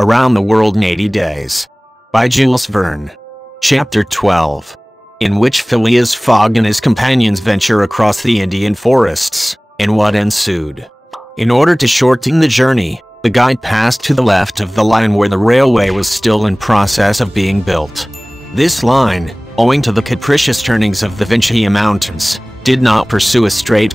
Around the World in 80 Days by Jules Verne. Chapter 12 In which Phileas Fogg and his companions venture across the Indian forests, and what ensued. In order to shorten the journey, the guide passed to the left of the line where the railway was still in process of being built. This line, owing to the capricious turnings of the Vindhya Mountains, did not pursue a straight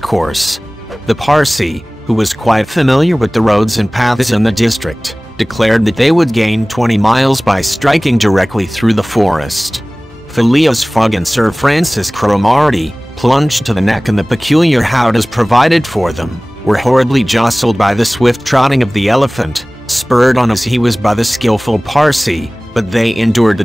course. The Parsee, who was quite familiar with the roads and paths in the district, declared that they would gain 20 miles by striking directly through the forest. Phileas Fogg and Sir Francis Cromarty, plunged to the neck in the peculiar howdahs provided for them, were horribly jostled by the swift trotting of the elephant, spurred on as he was by the skillful Parsee, but they endured the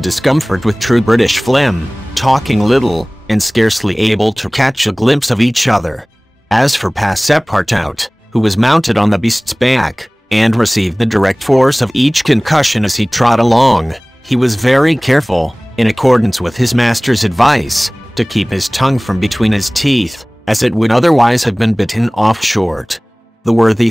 discomfort with true British phlegm, talking little, and scarcely able to catch a glimpse of each other. As for Passepartout, who was mounted on the beast's back, and received the direct force of each concussion as he trod along. He was very careful, in accordance with his master's advice, to keep his tongue from between his teeth, as it would otherwise have been bitten off short. The worthy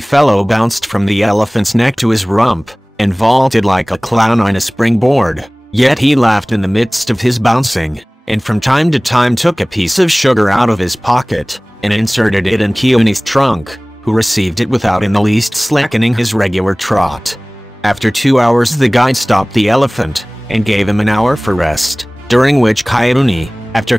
fellow bounced from the elephant's neck to his rump, and vaulted like a clown on a springboard, yet he laughed in the midst of his bouncing, and from time to time took a piece of sugar out of his pocket, and inserted it in Kiouni's trunk, who received it without in the least slackening his regular trot. After two hours the guide stopped the elephant, and gave him an hour for rest, during which Kiouni, after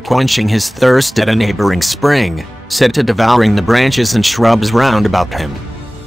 quenching his thirst at a neighboring spring, set to devouring the branches and shrubs round about him.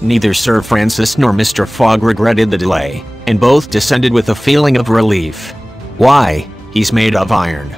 Neither Sir Francis nor Mr. Fogg regretted the delay, and both descended with a feeling of relief. Why, he's made of iron!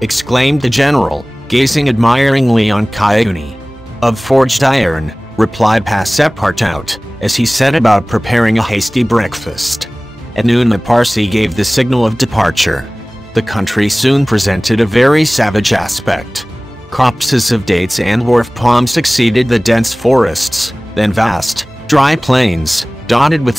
exclaimed the general, gazing admiringly on Kiouni. Of forged iron, replied Passepartout, as he set about preparing a hasty breakfast. At noon the Parsee gave the signal of departure. The country soon presented a very savage aspect. Copses of dates and dwarf palms succeeded the dense forests, then vast, dry plains, dotted with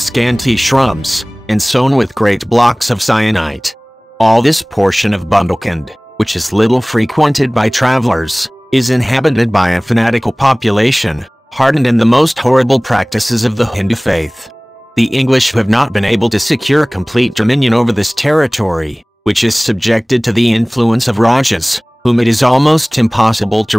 scanty shrubs, and sown with great blocks of syenite. All this portion of Bundelkund, which is little frequented by travelers, is inhabited by a fanatical population, hardened in the most horrible practices of the Hindu faith. The English have not been able to secure complete dominion over this territory, which is subjected to the influence of Rajas, whom it is almost impossible to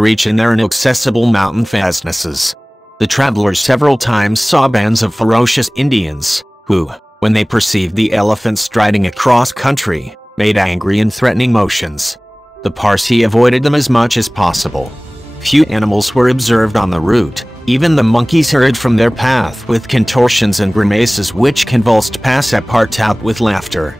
reach in their inaccessible mountain fastnesses. The travelers several times saw bands of ferocious Indians, who, when they perceived the elephants striding across country, made angry and threatening motions. The Parsee avoided them as much as possible. Few animals were observed on the route, even the monkeys hurried from their path with contortions and grimaces which convulsed Passepartout with laughter.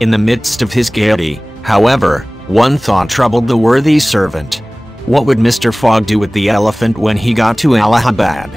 In the midst of his gaiety, however, one thought troubled the worthy servant. What would Mr. Fogg do with the elephant when he got to Allahabad?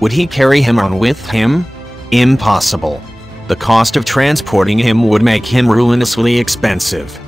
Would he carry him on with him? Impossible. The cost of transporting him would make him ruinously expensive.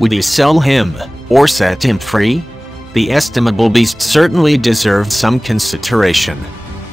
Would he sell him, or set him free? The estimable beast certainly deserved some consideration.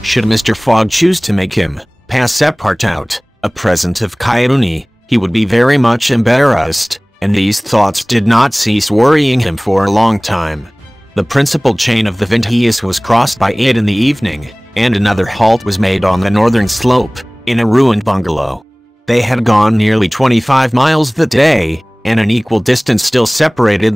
Should Mr. Fogg choose to make him, Passepartout a present of Kiouni, he would be very much embarrassed, and these thoughts did not cease worrying him for a long time. The principal chain of the Vindhyas was crossed by 8 in the evening, and another halt was made on the northern slope, in a ruined bungalow. They had gone nearly 25 miles that day, and an equal distance still separated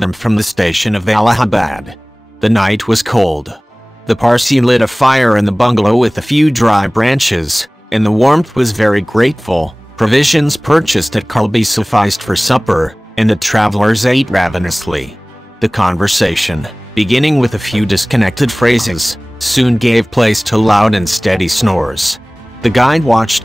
them from the station of Allahabad. The night was cold. The Parsee lit a fire in the bungalow with a few dry branches, and the warmth was very grateful. Provisions purchased at Carlby sufficed for supper, and the travelers ate ravenously. The conversation, beginning with a few disconnected phrases, soon gave place to loud and steady snores. The guide watched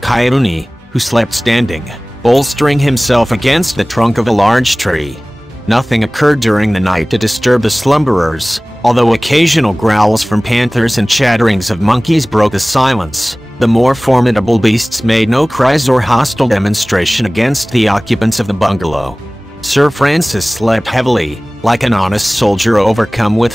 Kiouni, who slept standing, bolstering himself against the trunk of a large tree. Nothing occurred during the night to disturb the slumberers, although occasional growls from panthers and chatterings of monkeys broke the silence. The more formidable beasts made no cries or hostile demonstration against the occupants of the bungalow. Sir Francis slept heavily, like an honest soldier overcome with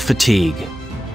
fatigue.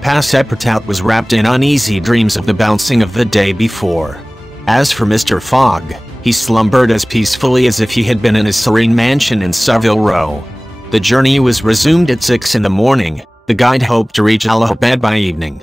Passepartout was wrapped in uneasy dreams of the bouncing of the day before. As for Mr. Fogg, he slumbered as peacefully as if he had been in a serene mansion in Savile Row. The journey was resumed at 6 in the morning. The guide hoped to reach Allahabad by evening.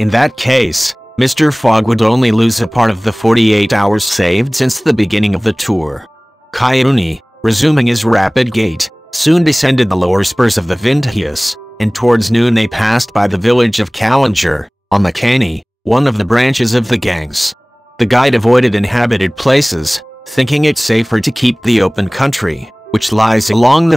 In that case, Mr. Fogg would only lose a part of the 48 hours saved since the beginning of the tour. Kiouni, resuming his rapid gait, soon descended the lower spurs of the Vindhyas, and towards noon they passed by the village of Kalinger, on the Kani, one of the branches of the Ganges. The guide avoided inhabited places, thinking it safer to keep the open country, which lies along the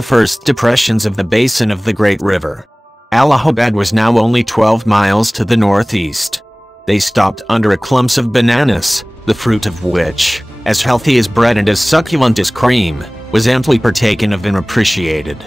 first depressions of the basin of the Great River. Allahabad was now only 12 miles to the northeast. They stopped under a clumps of bananas, the fruit of which, as healthy as bread and as succulent as cream, was amply partaken of and appreciated.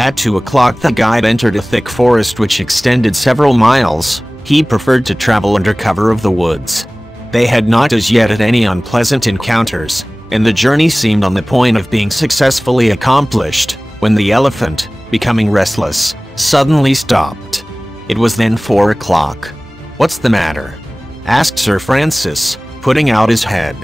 At 2 o'clock the guide entered a thick forest which extended several miles. He preferred to travel under cover of the woods. They had not as yet had any unpleasant encounters, and the journey seemed on the point of being successfully accomplished, when the elephant, becoming restless, suddenly stopped. It was then four o'clock. What's the matter? asked Sir Francis, putting out his head.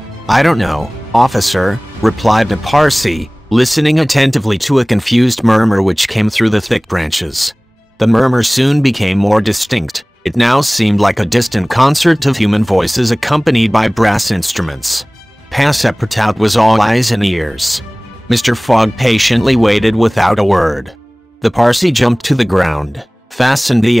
I don't know, officer, replied the Parsee, listening attentively to a confused murmur which came through the thick branches. The murmur soon became more distinct. It now seemed like a distant concert of human voices accompanied by brass instruments. Passepartout was all eyes and ears. Mr. Fogg patiently waited without a word. The Parsee jumped to the ground, fastened the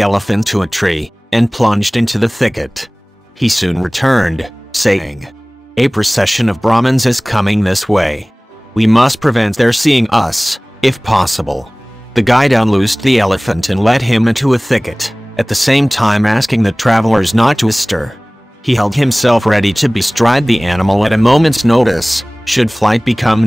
elephant to a tree, and plunged into the thicket. He soon returned, saying, A procession of Brahmins is coming this way. We must prevent their seeing us, if possible. The guide unloosed the elephant and led him into a thicket, at the same time asking the travelers not to stir. He held himself ready to bestride the animal at a moment's notice, should flight become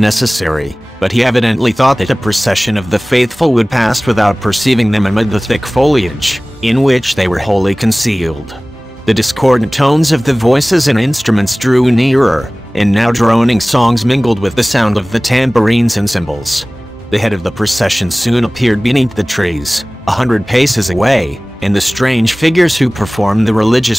necessary, but he evidently thought that a procession of the faithful would pass without perceiving them amid the thick foliage, in which they were wholly concealed. The discordant tones of the voices and instruments drew nearer, and now droning songs mingled with the sound of the tambourines and cymbals. The head of the procession soon appeared beneath the trees, a hundred paces away, and the strange figures who performed the religious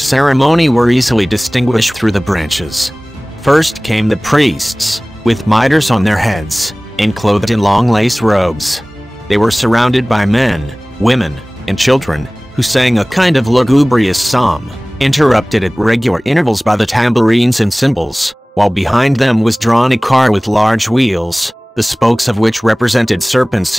ceremony were easily distinguished through the branches. First came the priests, with mitres on their heads, and clothed in long lace robes. They were surrounded by men, women, and children, who sang a kind of lugubrious psalm, interrupted at regular intervals by the tambourines and cymbals, while behind them was drawn a car with large wheels, the spokes of which represented serpents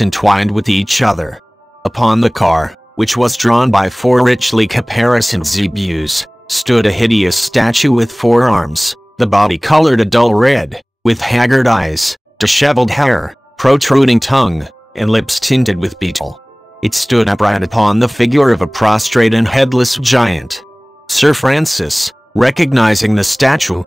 entwined with each other. Upon the car, which was drawn by four richly caparisoned zebus, stood a hideous statue with four arms, the body colored a dull red, with haggard eyes, disheveled hair, protruding tongue, and lips tinted with betel. It stood upright upon the figure of a prostrate and headless giant. Sir Francis, recognizing the statue,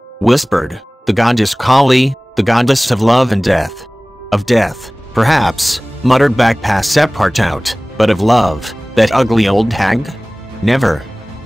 whispered, The goddess Kali, the goddess of love and death. Of death, perhaps, muttered back Passepartout, but of love, that ugly old hag? Never.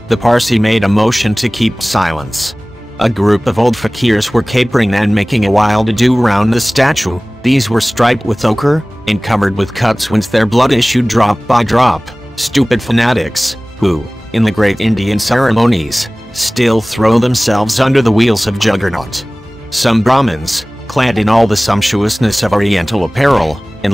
The Parsee made a motion to keep silence. A group of old fakirs were capering and making a wild ado round the statue. These were striped with ochre, and covered with cuts whence their blood issued drop by drop. Stupid fanatics, who, in the great Indian ceremonies, still throw themselves under the wheels of Juggernaut. Some Brahmins, clad in all the sumptuousness of Oriental apparel, and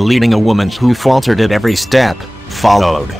leading a woman who faltered at every step, followed.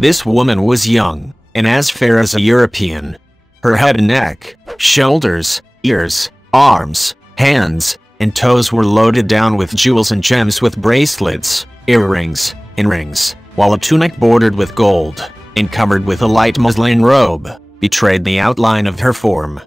This woman was young, and as fair as a European, her head and neck, shoulders, ears, arms, hands, and toes were loaded down with jewels and gems with bracelets, earrings, and rings, while a tunic bordered with gold, and covered with a light muslin robe, betrayed the outline of her form.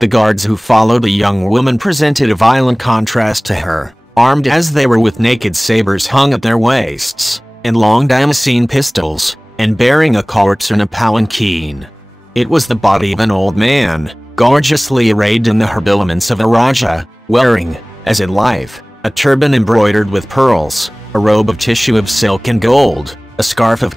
The guards who followed the young woman presented a violent contrast to her, armed as they were with naked sabers hung at their waists, and long damascene pistols, and bearing a cart and a palanquin. It was the body of an old man, gorgeously arrayed in the habiliments of a Raja, wearing, as in life, a turban embroidered with pearls, a robe of tissue of silk and gold, a scarf of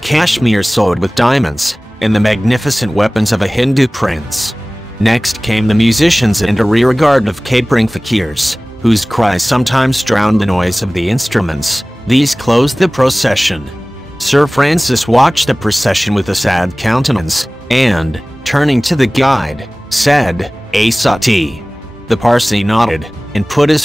cashmere sewed with diamonds, and the magnificent weapons of a Hindu prince. Next came the musicians and a rearguard of capering fakirs, whose cries sometimes drowned the noise of the instruments. These closed the procession. Sir Francis watched the procession with a sad countenance, and, turning to the guide, said, A sati. The Parsee nodded, and put his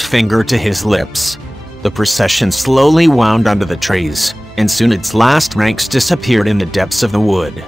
finger to his lips. The procession slowly wound under the trees, and soon its last ranks disappeared in the depths of the wood.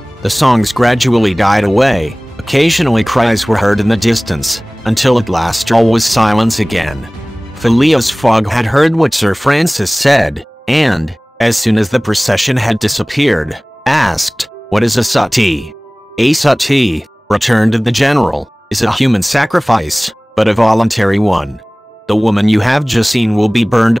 The songs gradually died away, occasionally cries were heard in the distance, until at last all was silence again. Phileas Fogg had heard what Sir Francis said, and, as soon as the procession had disappeared, asked, What is a sati? A sati, returned the general, is a human sacrifice, but a voluntary one. The woman you have just seen will be burned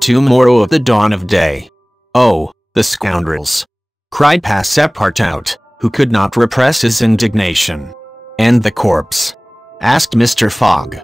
tomorrow at the dawn of day. Oh, the scoundrels! cried Passepartout, who could not repress his indignation. And the corpse? asked Mr. Fogg.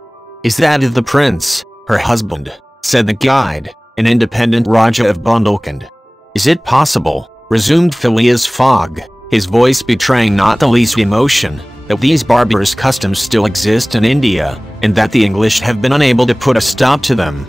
Is that of the prince, her husband, said the guide, an independent Raja of Bundelkund. Is it possible, resumed Phileas Fogg, his voice betraying not the least emotion, that these barbarous customs still exist in India, and that the English have been unable to put a stop to them?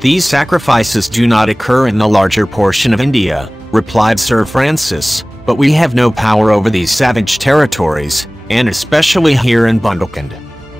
These sacrifices do not occur in the larger portion of India, replied Sir Francis, but we have no power over these savage territories, and especially here in Bundelkund.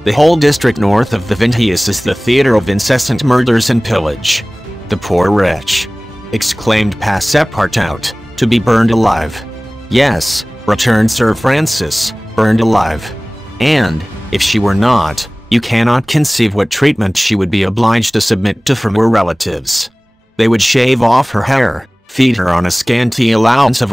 The whole district north of the Vindhyas is the theater of incessant murders and pillage. The poor wretch, exclaimed Passepartout, to be burned alive. Yes, returned Sir Francis, burned alive. And, if she were not, you cannot conceive what treatment she would be obliged to submit to from her relatives. They would shave off her hair, feed her on a scanty allowance of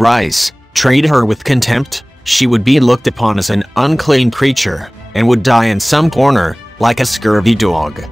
rice, treat her with contempt, she would be looked upon as an unclean creature, and would die in some corner, like a scurvy dog.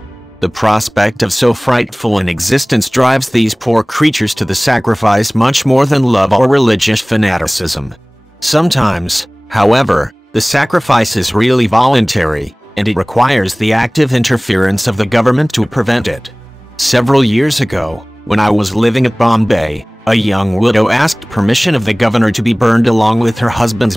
The prospect of so frightful an existence drives these poor creatures to the sacrifice much more than love or religious fanaticism. Sometimes, however, the sacrifice is really voluntary, and it requires the active interference of the government to prevent it. Several years ago, when I was living at Bombay, a young widow asked permission of the governor to be burned along with her husband's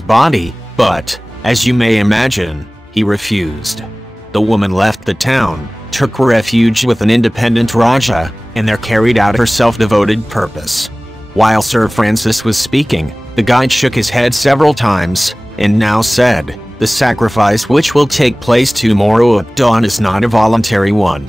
body, but, as you may imagine, he refused. The woman left the town, took refuge with an independent Raja, and there carried out her self-devoted purpose. While Sir Francis was speaking, the guide shook his head several times, and now said, The sacrifice which will take place tomorrow at dawn is not a voluntary one.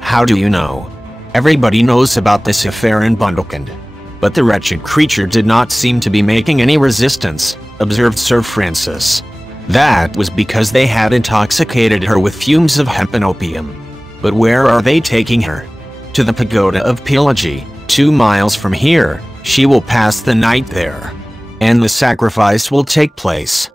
How do you know? Everybody knows about this affair in Bundelkund. But the wretched creature did not seem to be making any resistance, observed Sir Francis. That was because they had intoxicated her with fumes of hemp and opium. But where are they taking her? To the pagoda of Pillaji, two miles from here. She will pass the night there. And the sacrifice will take place.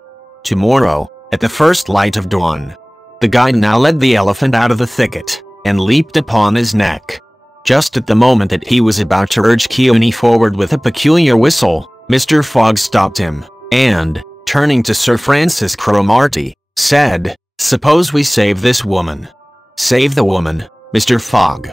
Tomorrow, at the first light of dawn. The guide now led the elephant out of the thicket, and leaped upon his neck. Just at the moment that he was about to urge Kiouni forward with a peculiar whistle, Mr. Fogg stopped him, and, turning to Sir Francis Cromarty, said, Suppose we save this woman. Save the woman, Mr. Fogg.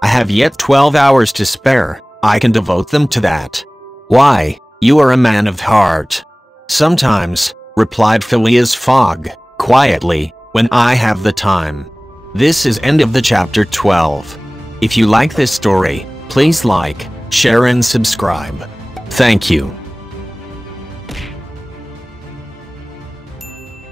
I have yet 12 hours to spare, I can devote them to that. Why, you are a man of heart. Sometimes, replied Phileas Fogg, quietly, when I have the time. This is end of the chapter 12. If you like this story, please like, share and subscribe. Thank you.